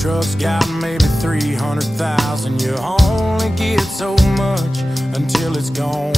truck's got maybe 300,000. You only get so much until it's gone.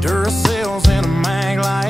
Duracells and a Maglite,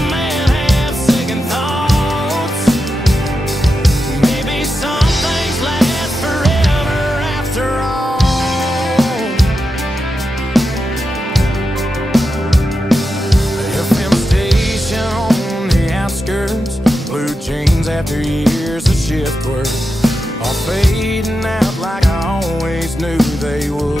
after years of shift work, are fading out like I always knew they would.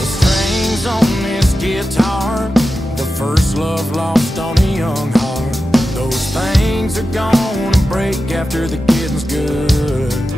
The strings on this guitar, the first love lost on a young heart. Those things are gonna break after the getting's good.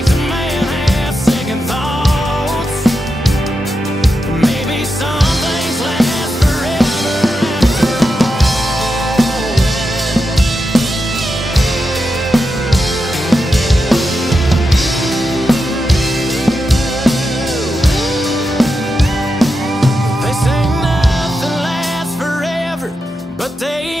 Say.